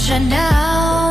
future now.